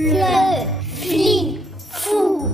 Fleu, fli, fou.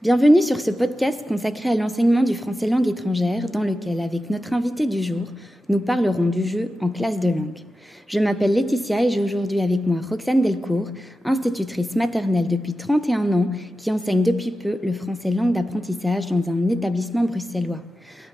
Bienvenue sur ce podcast consacré à l'enseignement du français langue étrangère dans lequel, avec notre invité du jour, nous parlerons du jeu en classe de langue. Je m'appelle Laetitia et j'ai aujourd'hui avec moi Roxane Delcourt, institutrice maternelle depuis 31 ans qui enseigne depuis peu le français langue d'apprentissage dans un établissement bruxellois.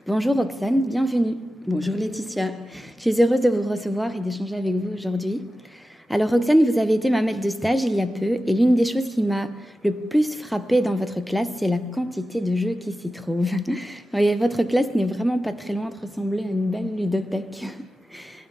Bonjour Roxane, bienvenue. Bonjour Laetitia. Je suis heureuse de vous recevoir et d'échanger avec vous aujourd'hui. Alors Roxane, vous avez été ma maître de stage il y a peu et l'une des choses qui m'a le plus frappée dans votre classe, c'est la quantité de jeux qui s'y trouvent. voyez, votre classe n'est vraiment pas très loin de ressembler à une belle ludothèque.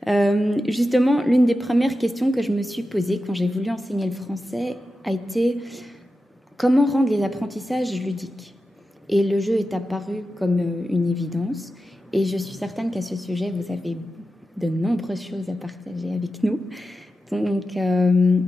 Euh, justement, l'une des premières questions que je me suis posée quand j'ai voulu enseigner le français a été comment rendre les apprentissages ludiques? Et le jeu est apparu comme euh, une évidence. Et je suis certaine qu'à ce sujet, vous avez de nombreuses choses à partager avec nous. Donc, euh,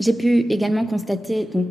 j'ai pu également constater donc,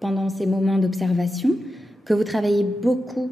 pendant ces moments d'observation que vous travaillez beaucoup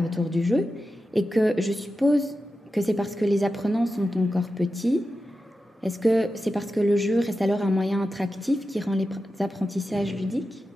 autour du jeu et que je suppose que c'est parce que les apprenants sont encore petits Est-ce que c'est parce que le jeu reste alors un moyen attractif qui rend les apprentissages ludiques?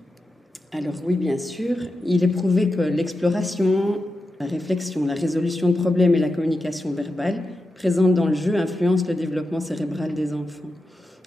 Alors oui, bien sûr. Il est prouvé que l'exploration, la réflexion, la résolution de problèmes et la communication verbale présentes dans le jeu influencent le développement cérébral des enfants.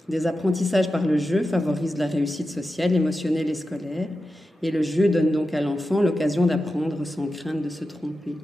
Des apprentissages par le jeu favorisent la réussite sociale, émotionnelle et scolaire, et le jeu donne donc à l'enfant l'occasion d'apprendre sans crainte de se tromper.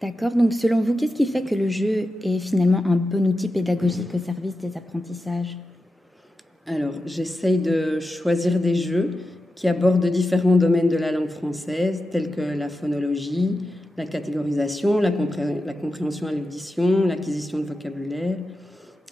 D'accord, donc selon vous, qu'est-ce qui fait que le jeu est finalement un bon outil pédagogique au service des apprentissages? Alors, j'essaye de choisir des jeux qui abordent différents domaines de la langue française, tels que la phonologie, la catégorisation, la, compréhension à l'audition, l'acquisition de vocabulaire.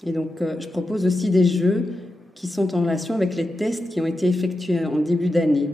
Et donc, euh, je propose aussi des jeux qui sont en relation avec les tests qui ont été effectués en début d'année.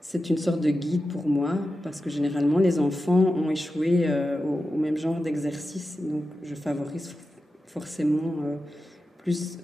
C'est une sorte de guide pour moi parce que généralement les enfants ont échoué euh, au, même genre d'exercice. Donc je favorise forcément euh, plus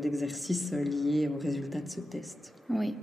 d'exercices liés aux résultats de ce test. Oui.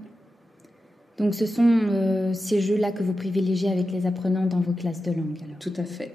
Donc ce sont ces jeux-là que vous privilégiez avec les apprenants dans vos classes de langue alors Tout à fait.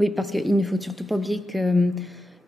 Oui, parce qu'il ne faut surtout pas oublier que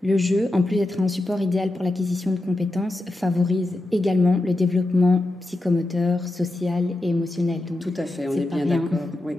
le jeu, en plus d'être un support idéal pour l'acquisition de compétences, favorise également le développement psychomoteur, social et émotionnel. Tout à fait, on est, bien d'accord. Oui.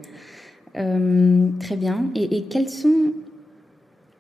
Euh, très bien. Et, quels sont,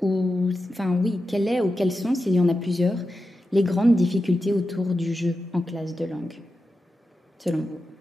ou, enfin oui, quelle est ou quelles sont, s'il y en a plusieurs, les grandes difficultés autour du jeu en classe de langue, selon vous?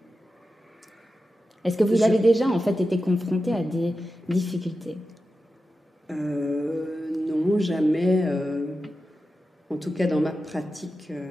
Est-ce que vous avez déjà en fait été confronté à des difficultés? Euh, non, jamais. Euh, en tout cas, dans ma pratique euh,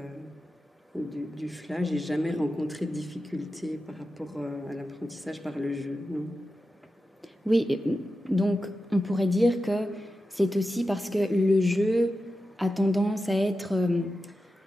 du, du FLA, j'ai jamais rencontré de difficultés par rapport à l'apprentissage par le jeu. Non. Oui, donc on pourrait dire que c'est aussi parce que le jeu a tendance à être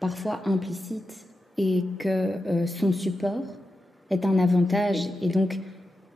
parfois implicite et que son support est un avantage. Et donc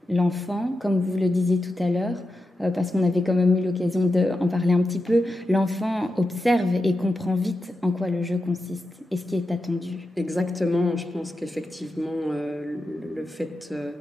l'enfant, comme vous le disiez tout à l'heure, euh, parce qu'on avait quand même eu l'occasion d'en parler un petit peu, l'enfant observe et comprend vite en quoi le jeu consiste et ce qui est attendu. Exactement, je pense qu'effectivement, euh, le fait euh,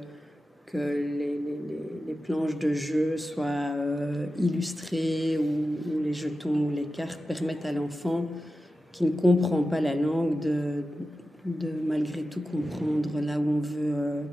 que les, les, planches de jeu soient illustrées ou, les jetons ou les cartes permettent à l'enfant qui ne comprend pas la langue de, de malgré tout comprendre là où on veut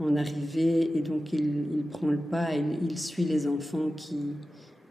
en arriver et donc il, prend le pas il, suit les enfants qui,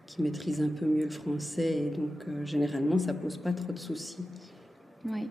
qui maîtrisent un peu mieux le français et donc euh, généralement ça pose pas trop de soucis. Oui.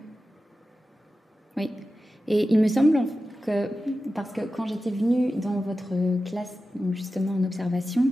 Oui. Et il me semble que, parce que quand j'étais venue dans votre classe, justement en observation,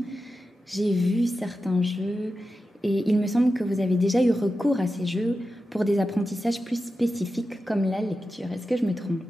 j'ai vu certains jeux et il me semble que vous avez déjà eu recours à ces jeux pour des apprentissages plus spécifiques comme la lecture. Est-ce que je me trompe?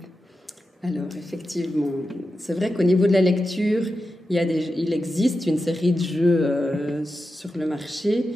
Alors, effectivement, c'est vrai qu'au niveau de la lecture, il, existe une série de jeux euh, sur le marché,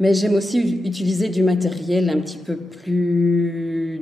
mais j'aime aussi utiliser du matériel un petit peu plus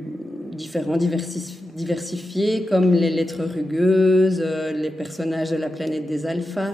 différent, diversifié, comme les lettres rugueuses, euh, les personnages de la planète des alphas,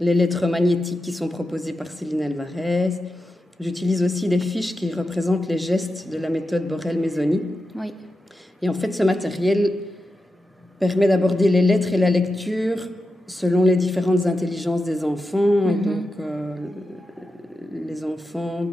les lettres magnétiques qui sont proposées par Céline Alvarez. J'utilise aussi des fiches qui représentent les gestes de la méthode Borel-Mesoni. Oui. Et en fait, ce matériel permet d'aborder les lettres et la lecture selon les différentes intelligences des enfants. Et mhm. donc, euh, les enfants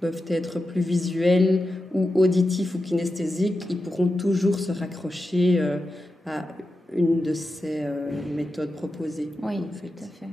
peuvent être plus visuels ou auditifs ou kinesthésiques, ils pourront toujours se raccrocher euh, à une de ces euh, méthodes proposées. Oui, en fait. tout à fait.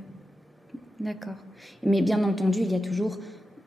D'accord. Mais bien entendu, il y a toujours,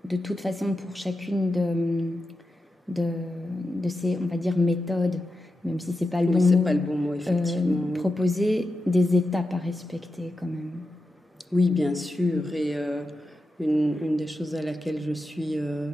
de toute façon, pour chacune de, de, de ces, on va dire, méthodes, même si c'est pas le bon c'est mot, pas le bon mot, euh, effectivement. proposer des étapes à respecter quand même. Oui, bien sûr. Et euh, une, une des choses à laquelle je suis euh,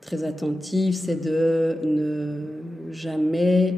très attentive, c'est de ne jamais,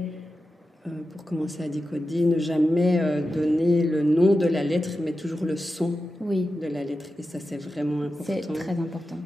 euh, pour commencer à décoder, ne jamais euh, donner le nom de la lettre, mais toujours le son Oui, de la lettre. Et ça, c'est vraiment c'est important. très important.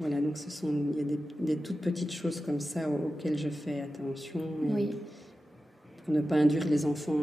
Voilà, donc ce sont, il y a des, des toutes petites choses comme ça au- auxquelles je fais attention. Oui. Pour ne pas induire les enfants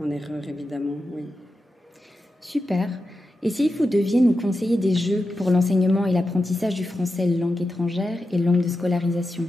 en erreur, évidemment. Oui. Super. Et si vous deviez nous conseiller des jeux pour l'enseignement et l'apprentissage du français langue étrangère et langue de scolarisation,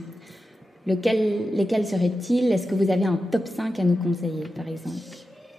lequel, lesquels seraient-ils? Est-ce que vous avez un top 5 à nous conseiller, par exemple?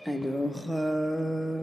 Alors, euh,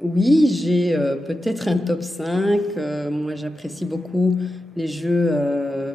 oui, j'ai euh, peut-être un top 5. Euh, moi, j'apprécie beaucoup les jeux euh,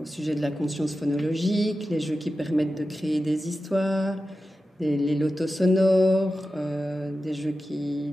au sujet de la conscience phonologique, les jeux qui permettent de créer des histoires, les, lotos sonores, des jeux qui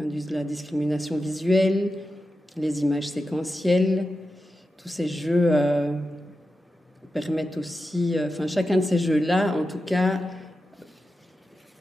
induisent la discrimination visuelle, les images séquentielles. Tous ces jeux permettent aussi, enfin, chacun de ces jeux-là, en tout cas,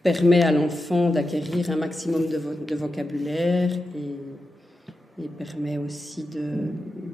permet à l'enfant d'acquérir un maximum de, vo- de vocabulaire et, et permet aussi de,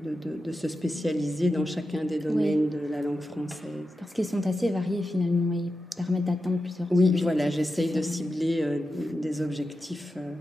de, de- de se spécialiser dans chacun des domaines de la langue française. Parce qu'ils sont assez variés finalement et permettent d'atteindre plusieurs Oui, voilà, j'essaye de cibler euh, des objectifs euh,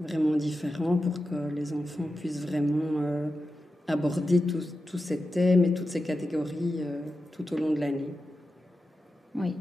vraiment différents pour que les enfants puissent vraiment euh, aborder tous tous ces thèmes et toutes ces catégories euh, tout au long de l'année. Oui.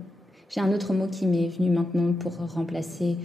J'ai un autre mot qui m'est venu maintenant pour remplacer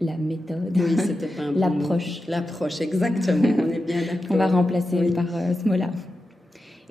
la méthode. Oui, c'était pas un bon mot. L'approche. L'approche, exactement. On est bien d'accord. On va remplacer Oui. par euh, ce mot-là.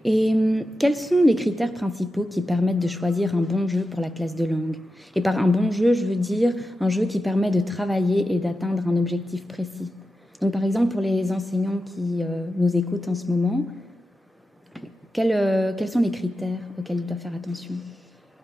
Et hum, quels sont les critères principaux qui permettent de choisir un bon jeu pour la classe de langue? Et par un bon jeu, je veux dire un jeu qui permet de travailler et d'atteindre un objectif précis. Donc par exemple, pour les enseignants qui euh, nous écoutent en ce moment, quels, euh, quels sont les critères auxquels ils doivent faire attention?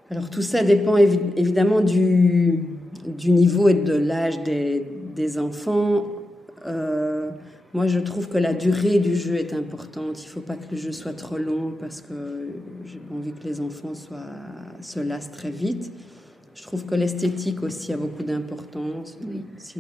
Alors tout ça dépend évi- évidemment du, du niveau et de l'âge des, des enfants. Euh, moi, je trouve que la durée du jeu est importante. Il ne faut pas que le jeu soit trop long parce que j'ai pas envie que les enfants soient, se lassent très vite. Je trouve que l'esthétique aussi a beaucoup d'importance. Oui. Si,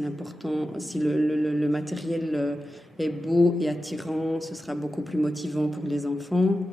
si le, le- le- le matériel euh, est beau et attirant, ce sera beaucoup plus motivant pour les enfants.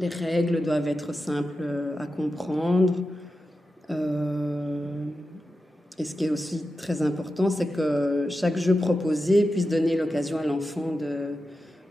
Les règles doivent être simples à comprendre. Euh, et ce qui est aussi très important, c'est que chaque jeu proposé puisse donner l'occasion à l'enfant de,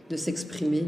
de s'exprimer.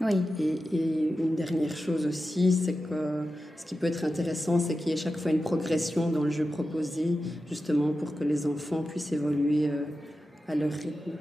Oui, Et, et une dernière chose aussi, c'est que ce qui peut être intéressant, c'est qu'il y ait chaque fois une progression dans le jeu proposé, justement pour que les enfants puissent évoluer euh, à leur rythme.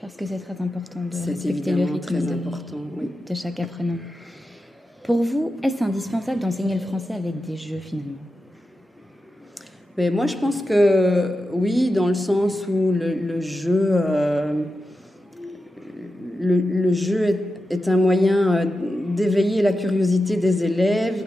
Parce que c'est très important de respecter le rythme très de- important, oui. de chaque apprenant. Pour vous, est-ce indispensable d'enseigner le français avec des jeux finalement? Mais moi, je pense que oui, dans le sens où le, le jeu, euh, le, le jeu est, est un moyen euh, d'éveiller la curiosité des élèves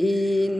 et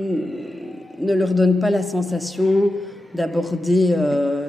ne leur donne pas la sensation d'aborder euh,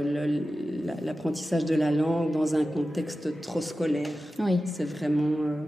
l'apprentissage de la langue dans un contexte trop scolaire. Oui. C'est vraiment, euh,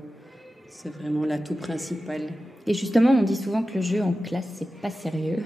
c'est vraiment l'atout principal. Et justement, on dit souvent que le jeu en classe, c'est pas sérieux.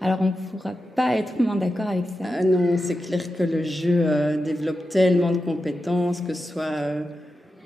Alors, on ne pourra pas être moins d'accord avec ça. Ah non, c'est clair que le jeu euh, développe tellement de compétences, que ce soit euh,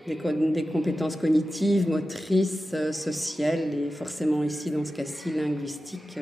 des, co- des compétences cognitives, motrices, euh, sociales, et forcément ici, dans ce cas-ci, linguistiques.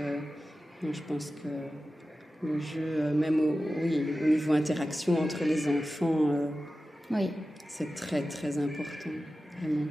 je pense que le jeu, euh, même au, oui, au niveau interaction entre les enfants, euh, Oui. c'est très très important. Vraiment.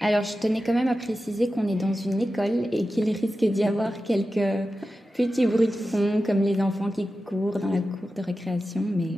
Alors, je tenais quand même à préciser qu'on est dans une école et qu'il risque d'y avoir quelques petits bruits de fond, comme les enfants qui courent dans la cour de récréation, mais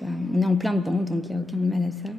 bah, on est en plein dedans, donc il n'y a aucun mal à ça.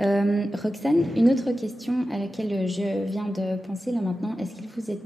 Euh, Roxane, une autre question à laquelle je viens de penser là maintenant, est-ce qu'il vous est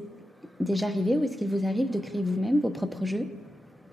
déjà arrivé ou est-ce qu'il vous arrive de créer vous-même vos propres jeux?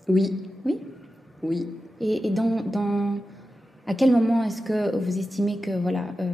Oui, Oui. oui. Et, et dans, dans, à quel moment est-ce que vous estimez que voilà, euh,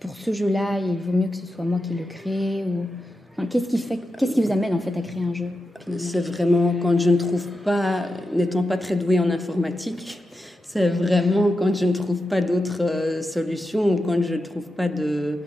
pour ce jeu-là, il vaut mieux que ce soit moi qui le crée ou enfin, qu'est-ce qui fait, qu'est-ce qui vous amène en fait à créer un jeu C'est vraiment quand je ne trouve pas, n'étant pas très douée en informatique, c'est vraiment quand je ne trouve pas d'autres euh, solutions ou quand je ne trouve pas de,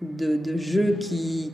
de, de jeu qui,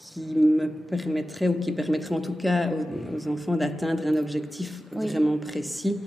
qui me permettrait ou qui permettrait en tout cas aux, aux enfants d'atteindre un objectif Oui. vraiment précis.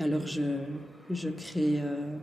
Alors je, je crée euh,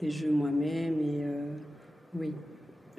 des jeux moi-même et euh, oui.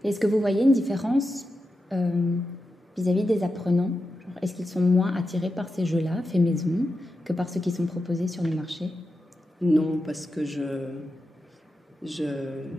Est-ce que vous voyez une différence euh, vis-à-vis des apprenants? Genre, Est-ce qu'ils sont moins attirés par ces jeux-là, faits maison, que par ceux qui sont proposés sur le marché? Non, parce que je, je,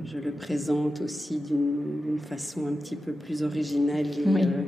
je le présente aussi d'une façon un petit peu plus originale. et, Oui. euh,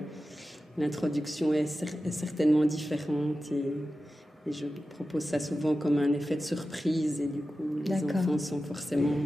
L'introduction est, cer- est certainement différente et, et je propose ça souvent comme un effet de surprise et du coup les enfants sont forcément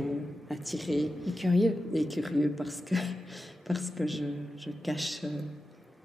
attirés Et curieux. et curieux parce que, parce que je, je cache euh,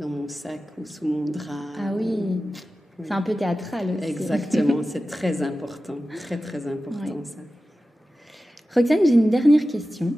dans mon sac ou sous mon drap. Ah oui, c'est un peu théâtral aussi. Exactement, c'est très important, très très important ça. Roxane, j'ai une dernière question.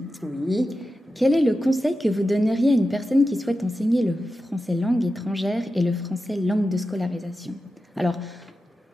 Oui. Quel est le conseil que vous donneriez à une personne qui souhaite enseigner le français langue étrangère et le français langue de scolarisation? Alors,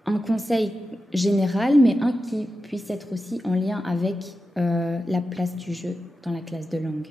un conseil général, mais un qui puisse être aussi en lien avec euh, la place du jeu dans la classe de langue.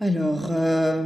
Alors, euh,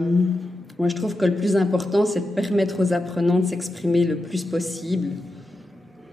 moi je trouve que le plus important, c'est de permettre aux apprenants de s'exprimer le plus possible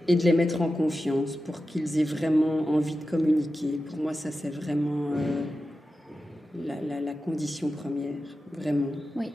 et de les mettre en confiance pour qu'ils aient vraiment envie de communiquer. Pour moi, ça c'est vraiment euh, la, la- la condition première, vraiment. Oui.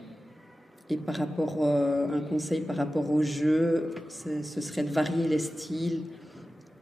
Et par rapport, euh, un conseil par rapport au jeu, ce serait de varier les styles.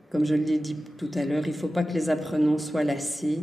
Comme je l'ai dit tout à l'heure, il ne faut pas que les apprenants soient lassés.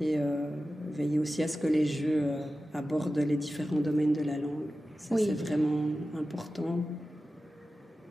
Et euh, veiller aussi à ce que les jeux euh, abordent les différents domaines de la langue. Ça, Oui. c'est vraiment important.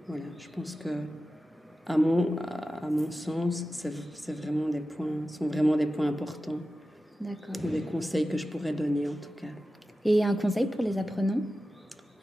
Voilà, je pense que, à mon, à à mon sens, c'est vraiment des points, sont vraiment des points importants, D'accord. ou des conseils que je pourrais donner en tout cas. Et un conseil pour les apprenants?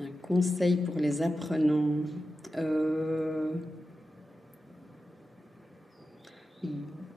Un conseil pour les apprenants. euh,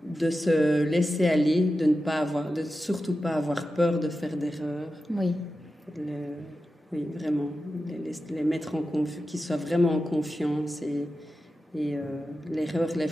de se laisser aller, de ne pas avoir, de surtout pas avoir peur de faire d'erreurs. Oui. Le- oui, vraiment, les, les- les mettre en confiance, qu'ils soient vraiment en confiance et, et euh, l'erreur les,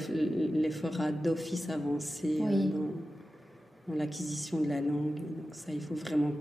les fera d'office avancer euh, Oui. dans, dans l'acquisition de la langue. Donc ça, il faut vraiment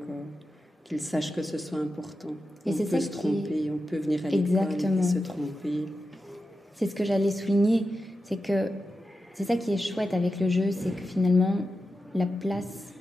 qu'ils sachent que ce soit important. Et on peut ça se qui- tromper, on peut venir à l'école et se tromper. C'est ce que j'allais souligner, c'est que c'est ça qui est chouette avec le jeu, c'est que finalement la place,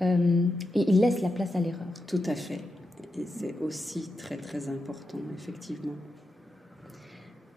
euh, et il laisse la place à l'erreur. Tout à fait. Et c'est aussi très très important, effectivement.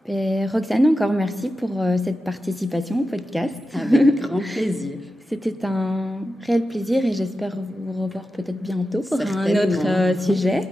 Et Roxane, encore merci pour euh, cette participation au podcast. Avec grand plaisir. C'était un réel plaisir et j'espère vous revoir peut-être bientôt pour un autre euh, sujet.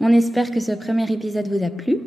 On espère que ce premier épisode vous a plu.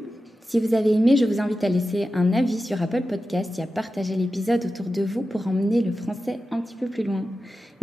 Si vous avez aimé, je vous invite à laisser un avis sur Apple Podcast et à partager l'épisode autour de vous pour emmener le français un petit peu plus loin.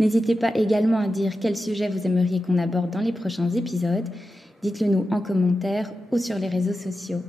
N'hésitez pas également à dire quel sujet vous aimeriez qu'on aborde dans les prochains épisodes. Dites-le nous en commentaire ou sur les réseaux sociaux.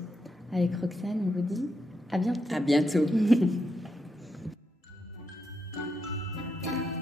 Avec Roxane, on vous dit à bientôt. À bientôt.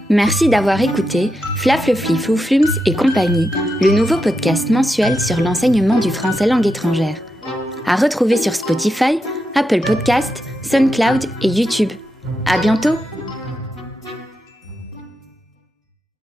Merci d'avoir écouté Flaf le Flif ou Flums et compagnie, le nouveau podcast mensuel sur l'enseignement du français langue étrangère. À retrouver sur Spotify, Apple Podcast, SoundCloud et YouTube. À bientôt!